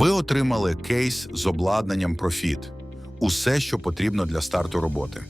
Ви отримали кейс з обладнанням Profit. Усе, що потрібно для старту роботи.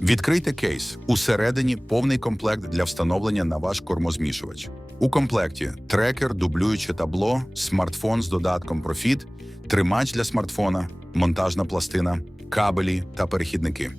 Відкрийте кейс. Усередині повний комплект для встановлення на ваш кормозмішувач. У комплекті трекер, дублююче табло, смартфон з додатком Profit, тримач для смартфона, монтажна пластина, кабелі та перехідники.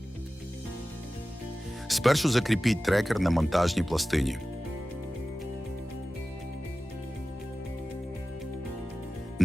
Спершу закріпіть трекер на монтажній пластині.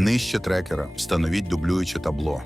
Нижче трекера встановіть дублююче табло.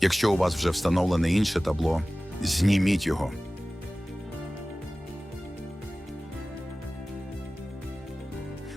Якщо у вас вже встановлене інше табло, зніміть його.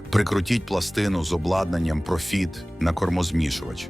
Прикрутіть пластину з обладнанням Profit на кормозмішувач.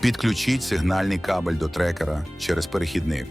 Підключіть сигнальний кабель до трекера через перехідник.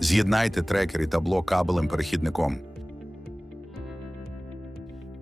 З'єднайте трекер і табло кабелем-перехідником.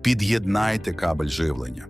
Під'єднайте кабель живлення.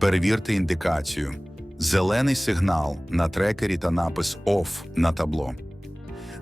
Перевірте індикацію. Зелений сигнал на трекері та напис OFF на табло.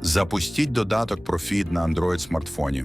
Запустіть додаток Profit на Android смартфоні.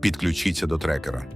Підключіться до трекера.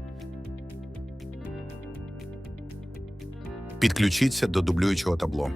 Підключіться до дублюючого табло.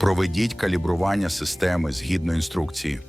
Проведіть калібрування системи згідно інструкції.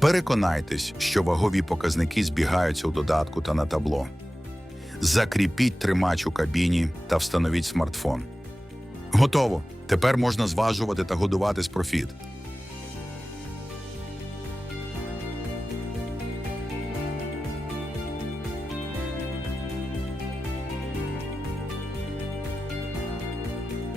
Переконайтесь, що вагові показники збігаються у додатку та на табло. Закріпіть тримач у кабіні та встановіть смартфон. Готово! Тепер можна зважувати та годувати з профіт.